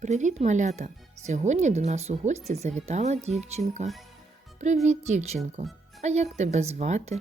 Привіт, малята! Сьогодні до нас у гості завітала дівчинка. Привіт, дівчинко! А як тебе звати?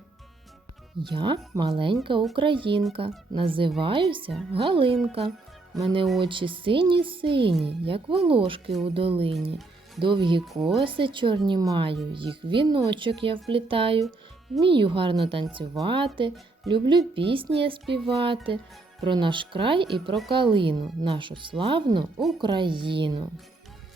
Я маленька українка, називаюся Галинка. Мене очі сині-сині, як волошки у долині. Довгі коси чорні маю, їх віночок я вплітаю. Вмію гарно танцювати, люблю пісні співати про наш край і про калину, нашу славну Україну.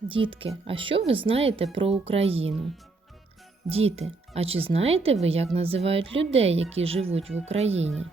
Дітки, а що ви знаєте про Україну? Діти, а чи знаєте ви, як називають людей, які живуть в Україні?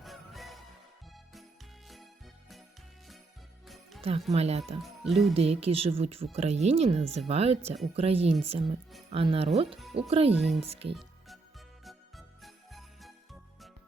Так, малята, люди, які живуть в Україні, називаються українцями, а народ український.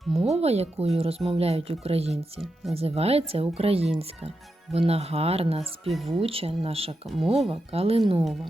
Мова, якою розмовляють українці, називається українська. Вона гарна, співуча, наша мова калинова.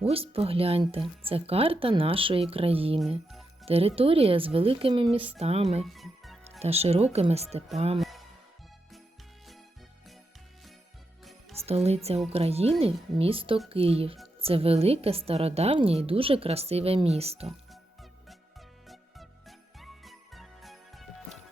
Ось погляньте, це карта нашої країни. Територія з великими містами та широкими степами. Столиця України місто Київ. Це велике, стародавнє і дуже красиве місто.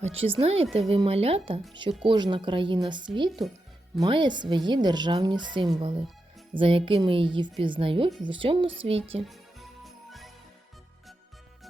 А чи знаєте ви, малята, що кожна країна світу має свої державні символи, за якими її впізнають в усьому світі?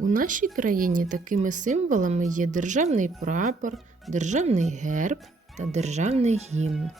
У нашій країні такими символами є державний прапор, державний герб та державний гімн.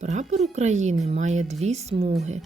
Прапор України має дві смуги: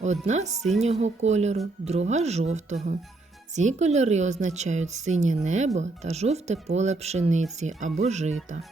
одна синього кольору, друга жовтого. Ці кольори означають синє небо та жовте поле пшениці або жита.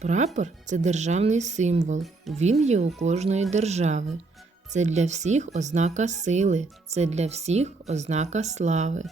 Прапор це державний символ. Він є у кожної держави. Це для всіх ознака сили, це для всіх ознака слави.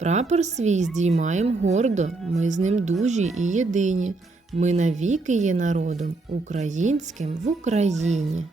Прапор свій здіймаєм гордо, ми з ним дужі і єдині. Ми навіки є народом українським в Україні.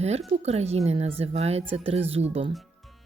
Герб України називається тризубом.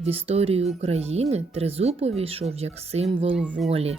В історію України тризуб увійшов як символ волі.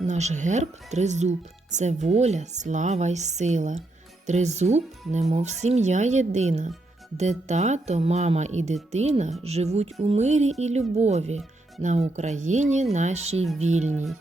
Наш герб тризуб це воля, слава й сила. Тризуб, немов сім'я єдина, де тато, мама і дитина живуть у мирі і любові на Україні нашій вільній.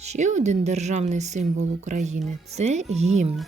Ще один державний символ України це гімн.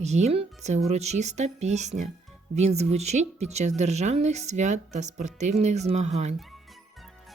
Гімн це урочиста пісня. Він звучить під час державних свят та спортивних змагань.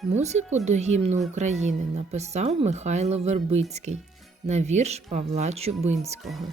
Музику до гімну України написав Михайло Вербицький на вірш Павла Чубинського.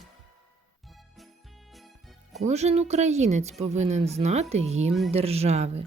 Кожен українець повинен знати гімн держави.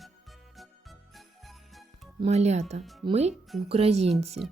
Малята, ми українці.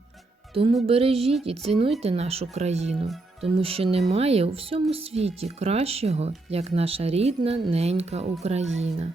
Тому бережіть і цінуйте нашу країну, тому що немає у всьому світі кращого, як наша рідна ненька Україна.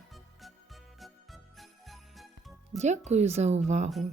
Дякую за увагу.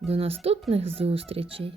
До наступних зустрічей!